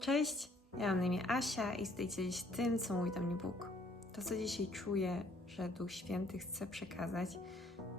Cześć, ja mam na imię Asia i dzielić się tym, co mówi do mnie Bóg. To, co dzisiaj czuję, że Duch Święty chce przekazać,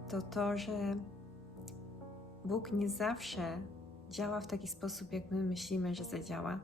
to to, że Bóg nie zawsze działa w taki sposób, jak my myślimy, że zadziała.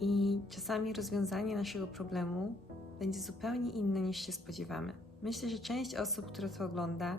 I czasami rozwiązanie naszego problemu będzie zupełnie inne niż się spodziewamy. Myślę, że część osób, która to ogląda,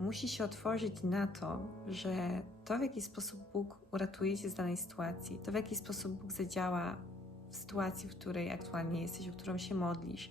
musi się otworzyć na to, że to, w jaki sposób Bóg uratuje cię z danej sytuacji, to, w jaki sposób Bóg zadziała w sytuacji, w której aktualnie jesteś, o którą się modlisz,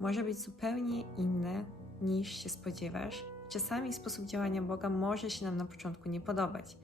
może być zupełnie inne niż się spodziewasz. Czasami sposób działania Boga może się nam na początku nie podobać.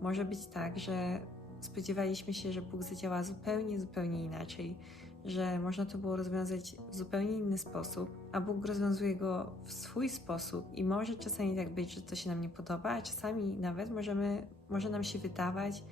Może być tak, że spodziewaliśmy się, że Bóg zadziała zupełnie, zupełnie inaczej, że można to było rozwiązać w zupełnie inny sposób, a Bóg rozwiązuje go w swój sposób i może czasami tak być, że to się nam nie podoba, a czasami nawet możemy, może nam się wydawać,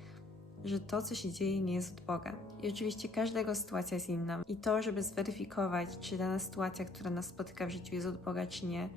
że to, co się dzieje, nie jest od Boga. I oczywiście każdego sytuacja jest inna. I to, żeby zweryfikować, czy dana sytuacja, która nas spotyka w życiu, jest od Boga, czy nie,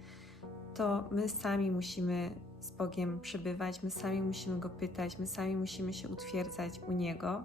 to my sami musimy z Bogiem przebywać, my sami musimy Go pytać, my sami musimy się utwierdzać u Niego,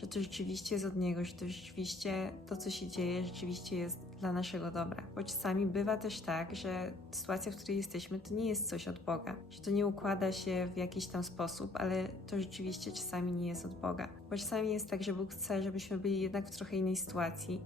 że to rzeczywiście jest od Niego, że to rzeczywiście to, co się dzieje, rzeczywiście jest dla naszego dobra. Bo czasami bywa też tak, że sytuacja, w której jesteśmy, to nie jest coś od Boga, że to nie układa się w jakiś tam sposób, ale to rzeczywiście czasami nie jest od Boga. Bo czasami jest tak, że Bóg chce, żebyśmy byli jednak w trochę innej sytuacji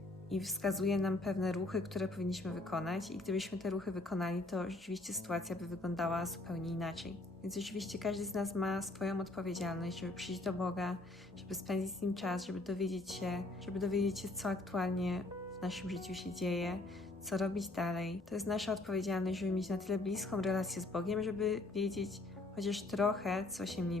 i wskazuje nam pewne ruchy, które powinniśmy wykonać, i gdybyśmy te ruchy wykonali, to rzeczywiście sytuacja by wyglądała zupełnie inaczej. Więc oczywiście każdy z nas ma swoją odpowiedzialność, żeby przyjść do Boga, żeby spędzić z Nim czas, żeby dowiedzieć się, żeby dowiedzieć się, co aktualnie w naszym życiu się dzieje, co robić dalej. To jest nasza odpowiedzialność, żeby mieć na tyle bliską relację z Bogiem, żeby wiedzieć chociaż trochę, co się mniej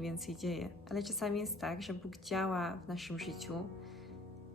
więcej dzieje. Ale czasami jest tak, że Bóg działa w naszym życiu,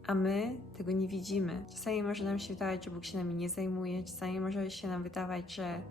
a my tego nie widzimy. Czasami może nam się wydawać, że Bóg się nami nie zajmuje, czasami może się nam wydawać, że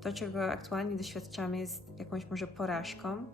to, czego aktualnie doświadczamy, jest jakąś może porażką,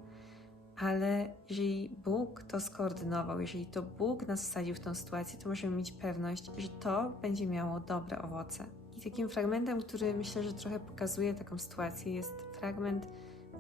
ale jeżeli Bóg to skoordynował, jeżeli to Bóg nas wsadził w tą sytuację, to możemy mieć pewność, że to będzie miało dobre owoce. I takim fragmentem, który myślę, że trochę pokazuje taką sytuację, jest fragment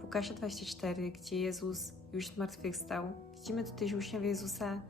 Łukasza 24, gdzie Jezus już zmartwychwstał. Widzimy tutaj, że uczniowie Jezusa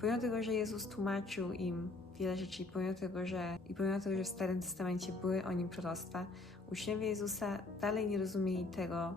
Pomimo tego, że Jezus tłumaczył im wiele rzeczy, i pomimo tego, że, i pomimo tego, że w Starym Testamencie były o nim proroctwa, uczniowie Jezusa dalej nie rozumieli tego,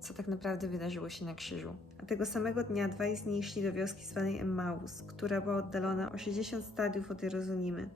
co tak naprawdę wydarzyło się na krzyżu. A tego samego dnia dwaj z nich szli do wioski zwanej Emmaus, która była oddalona o 60 stadiów od Jerozolimy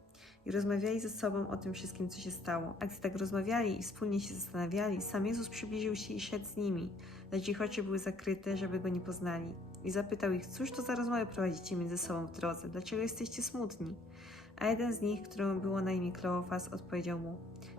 i rozmawiali ze sobą o tym wszystkim, co się stało. A gdy tak rozmawiali i wspólnie się zastanawiali, sam Jezus przybliżył się i szedł z nimi, lecz ich oczy były zakryte, żeby go nie poznali. I zapytał ich, cóż to za rozmowy prowadzicie między sobą w drodze, dlaczego jesteście smutni? A jeden z nich, któremu było na imię Kleofas, odpowiedział mu,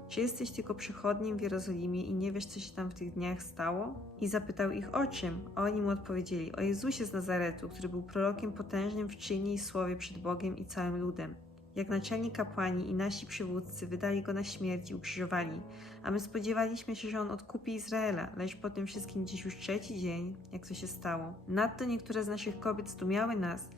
czy jesteś tylko przychodnim w Jerozolimie i nie wiesz, co się tam w tych dniach stało? I zapytał ich o czym, a oni mu odpowiedzieli, o Jezusie z Nazaretu, który był prorokiem potężnym w czynie i słowie przed Bogiem i całym ludem. Jak naczelni kapłani i nasi przywódcy wydali go na śmierć i ukrzyżowali, a my spodziewaliśmy się, że on odkupi Izraela, lecz po tym wszystkim dziś już trzeci dzień, jak to się stało. Nadto niektóre z naszych kobiet zdumiały nas,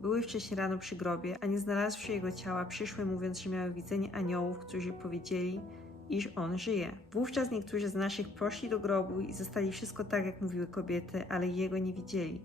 były wcześniej rano przy grobie, a nie znalazłszy jego ciała, przyszły mówiąc, że miały widzenie aniołów, którzy powiedzieli, iż on żyje. Wówczas niektórzy z naszych poszli do grobu i zostali wszystko tak, jak mówiły kobiety, ale jego nie widzieli.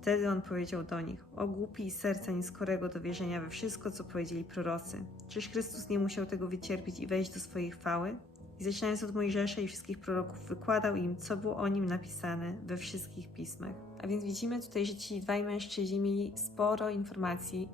Wtedy on powiedział do nich: O głupi i serca nieskorego do wierzenia we wszystko, co powiedzieli prorocy. Czyż Chrystus nie musiał tego wycierpieć i wejść do swojej chwały? I zaczynając od Mojżesza i wszystkich proroków, wykładał im, co było o nim napisane we wszystkich pismach. A więc widzimy tutaj, że ci dwaj mężczyźni mieli sporo informacji,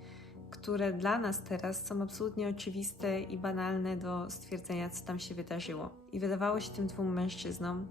które dla nas teraz są absolutnie oczywiste i banalne do stwierdzenia, co tam się wydarzyło. I wydawało się tym dwóm mężczyznom,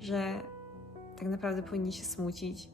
że tak naprawdę powinni się smucić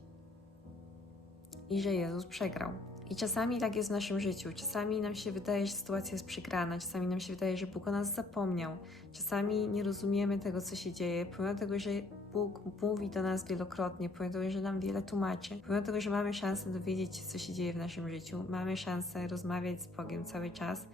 i że Jezus przegrał. I czasami tak jest w naszym życiu. Czasami nam się wydaje, że sytuacja jest przegrana, czasami nam się wydaje, że Bóg o nas zapomniał. Czasami nie rozumiemy tego, co się dzieje, pomimo tego, że Bóg mówi do nas wielokrotnie, pomimo tego, że nam wiele tłumaczy, pomimo tego, że mamy szansę dowiedzieć się, co się dzieje w naszym życiu, mamy szansę rozmawiać z Bogiem cały czas.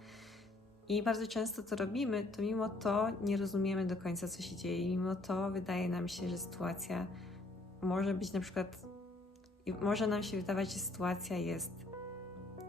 I bardzo często to robimy, to mimo to nie rozumiemy do końca, co się dzieje, mimo to wydaje nam się, że sytuacja może być na przykład, może nam się wydawać, że sytuacja jest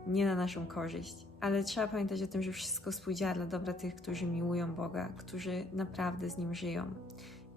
nie na naszą korzyść. Ale trzeba pamiętać o tym, że wszystko współdziała dla dobra tych, którzy miłują Boga, którzy naprawdę z Nim żyją.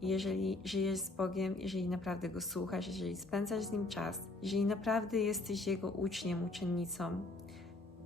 I jeżeli żyjesz z Bogiem, jeżeli naprawdę Go słuchasz, jeżeli spędzasz z Nim czas, jeżeli naprawdę jesteś Jego uczniem, uczennicą,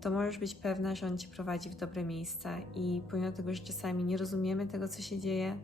to możesz być pewna, że On Cię prowadzi w dobre miejsca i pomimo tego, że czasami nie rozumiemy tego, co się dzieje,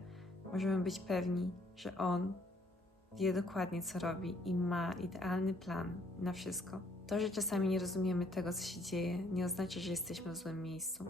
możemy być pewni, że On wie dokładnie, co robi i ma idealny plan na wszystko. To, że czasami nie rozumiemy tego, co się dzieje, nie oznacza, że jesteśmy w złym miejscu.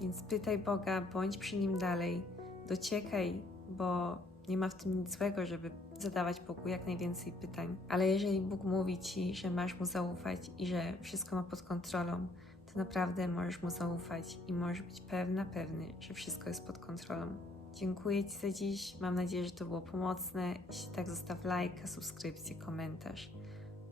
Więc pytaj Boga, bądź przy Nim dalej, dociekaj, bo nie ma w tym nic złego, żeby zadawać Bogu jak najwięcej pytań. Ale jeżeli Bóg mówi Ci, że masz Mu zaufać i że wszystko ma pod kontrolą, to naprawdę możesz Mu zaufać i możesz być pewna, pewny, że wszystko jest pod kontrolą. Dziękuję Ci za dziś. Mam nadzieję, że to było pomocne. Jeśli tak, zostaw lajka, subskrypcję, komentarz.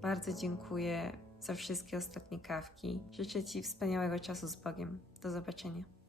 Bardzo dziękuję za wszystkie ostatnie kawki. Życzę Ci wspaniałego czasu z Bogiem. Do zobaczenia.